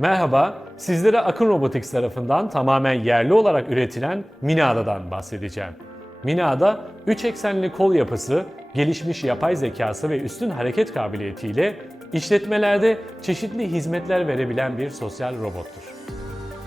Merhaba, sizlere Akın Robotics tarafından tamamen yerli olarak üretilen Minada'dan bahsedeceğim. Minada 3 eksenli kol yapısı, gelişmiş yapay zekası ve üstün hareket kabiliyetiyle işletmelerde çeşitli hizmetler verebilen bir sosyal robottur.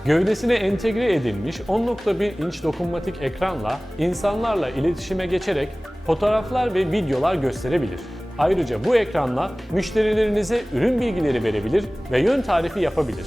Gövdesine entegre edilmiş 10.1 inç dokunmatik ekranla insanlarla iletişime geçerek fotoğraflar ve videolar gösterebilir. Ayrıca bu ekranla müşterilerinize ürün bilgileri verebilir ve yön tarifi yapabilir.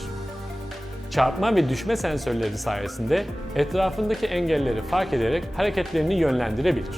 Çarpma ve düşme sensörleri sayesinde etrafındaki engelleri fark ederek hareketlerini yönlendirebilir.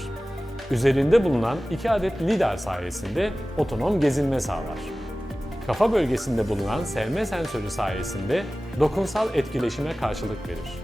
Üzerinde bulunan 2 adet lidar sayesinde otonom gezinme sağlar. Kafa bölgesinde bulunan serme sensörü sayesinde dokunsal etkileşime karşılık verir.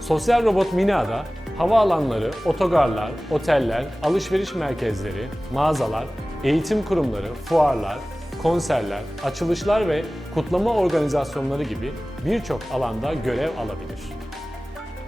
Sosyal robot Mina'da havaalanları, otogarlar, oteller, alışveriş merkezleri, mağazalar, eğitim kurumları, fuarlar, konserler, açılışlar ve kutlama organizasyonları gibi birçok alanda görev alabilir.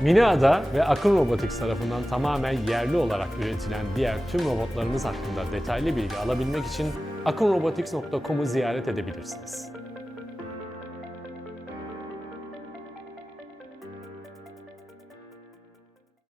Mina'da ve Akın Robotics tarafından tamamen yerli olarak üretilen diğer tüm robotlarımız hakkında detaylı bilgi alabilmek için akınrobotics.com'u ziyaret edebilirsiniz.